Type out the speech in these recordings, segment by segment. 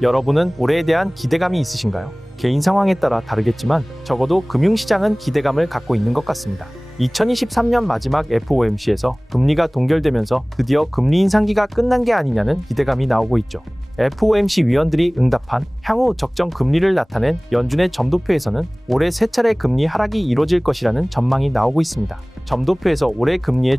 여러분은 올해에 대한 기대감이 있으신가요? 개인 상황에 따라 다르겠지만 적어도 금융시장은 기대감을 갖고 있는 것 같습니다. 2023년 마지막 FOMC에서 금리가 동결되면서 드디어 금리 인상기가 끝난 게 아니냐는 기대감이 나오고 있죠. FOMC 위원들이 응답한 향후 적정 금리를 나타낸 연준의 점도표에서는 올해 세 차례 금리 하락이 이뤄질 것이라는 전망이 나오고 있습니다. 점도표에서 올해 금리의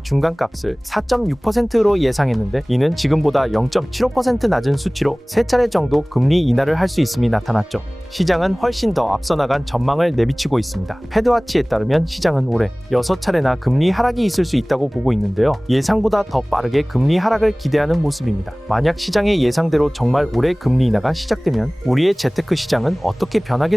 중간값을 4.6%로 예상했는데 이는 지금보다 0.75% 낮은 수치로 세 차례 정도 금리 인하를 할 수 있음이 나타났죠. 시장은 훨씬 더 앞서 나간 전망을 내비치고 있습니다. 패드와치에 따르면 시장은 올해 6차례나 금리 하락이 있을 수 있다고 보고 있는데요. 예상보다 더 빠르게 금리 하락을 기대하는 모습입니다. 만약 시장의 예상대로 정말 올해 금리 인하가 시작되면 우리의 재테크 시장은 어떻게 변하게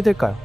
될까요?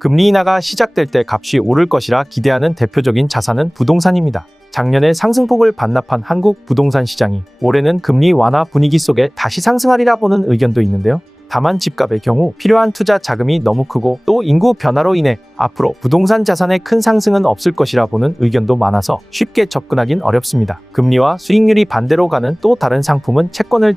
금리 인하가 시작될 때 값이 오를 것이라 기대하는 대표적인 자산은 부동산입니다. 작년에 상승폭을 반납한 한국 부동산 시장이 올해는 금리 완화 분위기 속에 다시 상승하리라 보는 의견도 있는데요. 다만 집값의 경우 필요한 투자 자금이 너무 크고 또 인구 변화로 인해 앞으로 부동산 자산의 큰 상승은 없을 것이라 보는 의견도 많아서 쉽게 접근하긴 어렵습니다. 금리와 수익률이 반대로 가는 또 다른 상품은 채권을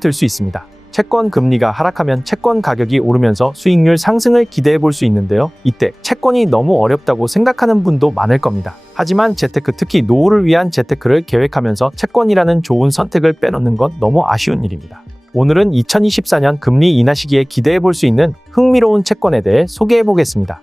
들 수 있습니다. 채권 금리가 하락하면 채권 가격이 오르면서 수익률 상승을 기대해 볼 수 있는데요. 이때 채권이 너무 어렵다고 생각하는 분도 많을 겁니다. 하지만 재테크 특히 노후를 위한 재테크를 계획하면서 채권이라는 좋은 선택을 빼놓는 건 너무 아쉬운 일입니다. 오늘은 2024년 금리 인하 시기에 기대해 볼 수 있는 흥미로운 채권에 대해 소개해 보겠습니다.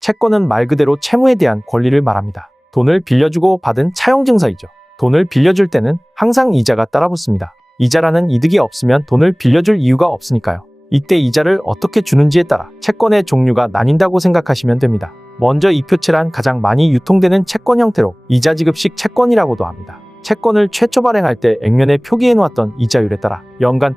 채권은 말 그대로 채무에 대한 권리를 말합니다. 돈을 빌려주고 받은 차용 증서이죠. 돈을 빌려줄 때는 항상 이자가 따라붙습니다. 이자라는 이득이 없으면 돈을 빌려줄 이유가 없으니까요. 이때 이자를 어떻게 주는지에 따라 채권의 종류가 나뉜다고 생각하시면 됩니다. 먼저 이표채란 가장 많이 유통되는 채권 형태로 이자 지급식 채권이라고도 합니다. 채권을 최초 발행할 때 액면에 표기해 놓았던 이자율에 따라 연간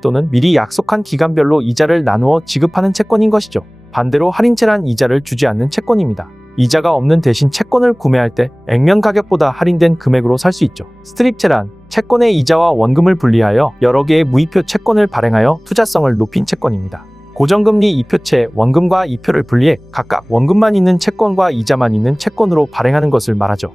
또는 미리 약속한 기간별로 이자를 나누어 지급하는 채권인 것이죠. 반대로 할인채란 이자를 주지 않는 채권입니다. 이자가 없는 대신 채권을 구매할 때 액면 가격보다 할인된 금액으로 살 수 있죠. 스트립채란 채권의 이자와 원금을 분리하여 여러 개의 무이표 채권을 발행하여 투자성을 높인 채권입니다. 고정금리 이표채 원금과 이표를 분리해 각각 원금만 있는 채권과 이자만 있는 채권으로 발행하는 것을 말하죠.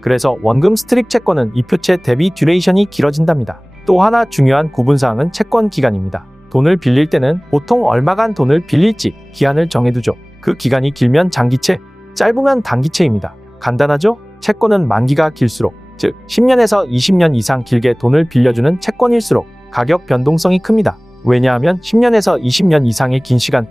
그래서 원금 스트립 채권은 이표채 대비 듀레이션이 길어진답니다. 또 하나 중요한 구분사항은 채권 기간입니다. 돈을 빌릴 때는 보통 얼마간 돈을 빌릴지 기한을 정해두죠. 그 기간이 길면 장기채, 짧으면 단기채입니다. 간단하죠? 채권은 만기가 길수록, 즉 10년에서 20년 이상 길게 돈을 빌려주는 채권일수록 가격 변동성이 큽니다. 왜냐하면 10년에서 20년 이상의 긴 시간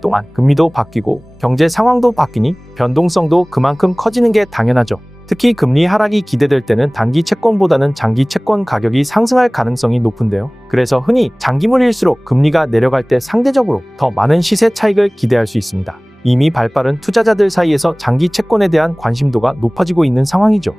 동안 금리도 바뀌고 경제 상황도 바뀌니 변동성도 그만큼 커지는 게 당연하죠. 특히 금리 하락이 기대될 때는 단기 채권보다는 장기 채권 가격이 상승할 가능성이 높은데요. 그래서 흔히 장기물일수록 금리가 내려갈 때 상대적으로 더 많은 시세 차익을 기대할 수 있습니다. 이미 발빠른 투자자들 사이에서 장기 채권에 대한 관심도가 높아지고 있는 상황이죠.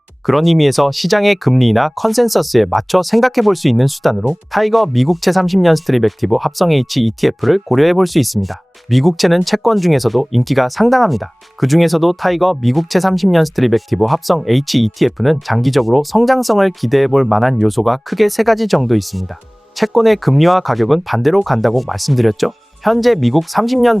그런 의미에서 시장의 금리나 컨센서스에 맞춰 생각해 볼 수 있는 수단으로 타이거 미국채 30년 스트립 액티브 합성 H ETF를 고려해 볼 수 있습니다. 미국채는 채권 중에서도 인기가 상당합니다. 그 중에서도 타이거 미국채 30년 스트립 액티브 합성 H ETF는 장기적으로 성장성을 기대해 볼 만한 요소가 크게 세 가지 정도 있습니다. 채권의 금리와 가격은 반대로 간다고 말씀드렸죠? 현재 미국 30년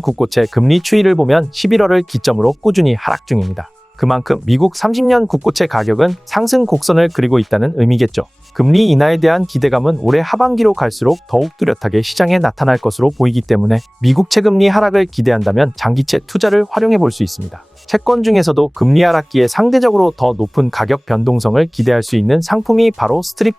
국고채 금리 추이를 보면 11월을 기점으로 꾸준히 하락 중입니다. 그만큼 미국 30년 국고채 가격은 상승 곡선을 그리고 있다는 의미겠죠. 금리 인하에 대한 기대감은 올해 하반기로 갈수록 더욱 뚜렷하게 시장에 나타날 것으로 보이기 때문에 미국 채금리 하락을 기대한다면 장기채 투자를 활용해 볼 수 있습니다. 채권 중에서도 금리 하락기에 상대적으로 더 높은 가격 변동성을 기대할 수 있는 상품이 바로 스트립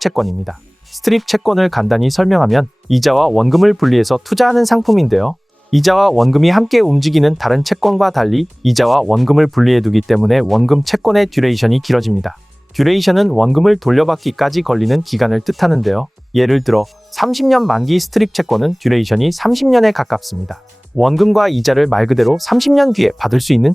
채권입니다. 스트립 채권을 간단히 설명하면 이자와 원금을 분리해서 투자하는 상품인데요. 이자와 원금이 함께 움직이는 다른 채권과 달리 이자와 원금을 분리해두기 때문에 원금 채권의 듀레이션이 길어집니다. 듀레이션은 원금을 돌려받기까지 걸리는 기간을 뜻하는데요. 예를 들어 30년 만기 스트립 채권은 듀레이션이 30년에 가깝습니다. 원금과 이자를 말 그대로 30년 뒤에 받을 수 있는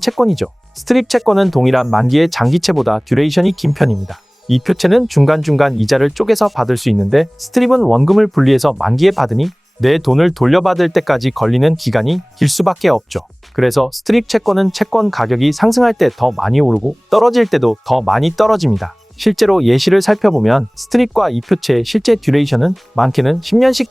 채권이죠. 스트립 채권은 동일한 만기의 장기채보다 듀레이션이 긴 편입니다. 이 표채는 중간중간 이자를 쪼개서 받을 수 있는데 스트립은 원금을 분리해서 만기에 받으니 내 돈을 돌려받을 때까지 걸리는 기간이 길 수밖에 없죠. 그래서 스트립 채권은 채권 가격이 상승할 때 더 많이 오르고 떨어질 때도 더 많이 떨어집니다. 실제로 예시를 살펴보면 스트립과 이표체의 실제 듀레이션은 많게는 10년씩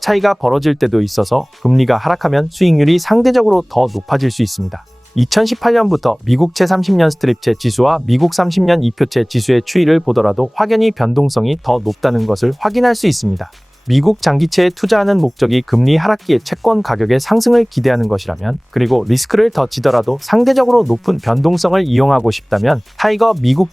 차이가 벌어질 때도 있어서 금리가 하락하면 수익률이 상대적으로 더 높아질 수 있습니다. 2018년부터 미국 제30년 스트립체 지수와 미국 30년 이표체 지수의 추이를 보더라도 확연히 변동성이 더 높다는 것을 확인할 수 있습니다. 미국 장기채에 투자하는 목적이 금리 하락기에 채권 가격의 상승을 기대하는 것이라면 그리고 리스크를 더 지더라도 상대적으로 높은 변동성을 이용하고 싶다면 타이거 미국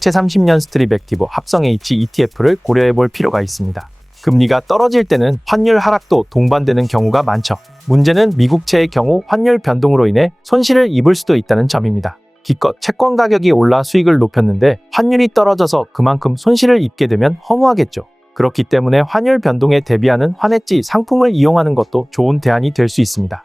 제30년 스트립 액티브 합성 H ETF를 고려해 볼 필요가 있습니다. 금리가 떨어질 때는 환율 하락도 동반되는 경우가 많죠. 문제는 미국채의 경우 환율 변동으로 인해 손실을 입을 수도 있다는 점입니다. 기껏 채권 가격이 올라 수익을 높였는데 환율이 떨어져서 그만큼 손실을 입게 되면 허무하겠죠. 그렇기 때문에 환율 변동에 대비하는 환해지 상품을 이용하는 것도 좋은 대안이 될 수 있습니다.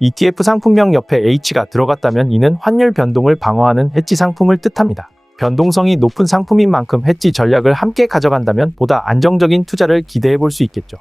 ETF 상품명 옆에 H가 들어갔다면 이는 환율 변동을 방어하는 해지 상품을 뜻합니다. 변동성이 높은 상품인 만큼 해지 전략을 함께 가져간다면 보다 안정적인 투자를 기대해 볼 수 있겠죠.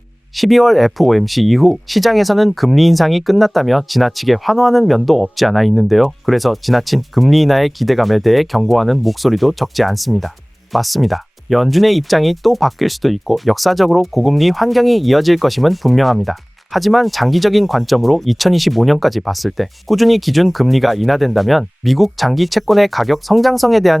12월 FOMC 이후 시장에서는 금리 인상이 끝났다며 지나치게 환호하는 면도 없지 않아 있는데요. 그래서 지나친 금리 인하의 기대감에 대해 경고하는 목소리도 적지 않습니다. 맞습니다. 연준의 입장이 또 바뀔 수도 있고 역사적으로 고금리 환경이 이어질 것임은 분명합니다. 하지만 장기적인 관점으로 2025년까지 봤을 때 꾸준히 기준 금리가 인하된다면 미국 장기 채권의 가격 성장성에 대한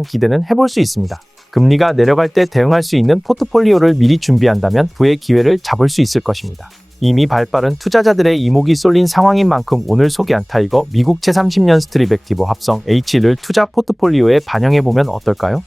기대는 해볼 수 있습니다. 금리가 내려갈 때 대응할 수 있는 포트폴리오를 미리 준비한다면 부의 기회를 잡을 수 있을 것입니다. 이미 발빠른 투자자들의 이목이 쏠린 상황인 만큼 오늘 소개한 타이거 미국 제30년 스트립 액티브 합성 H를 투자 포트폴리오에 반영해 보면 어떨까요?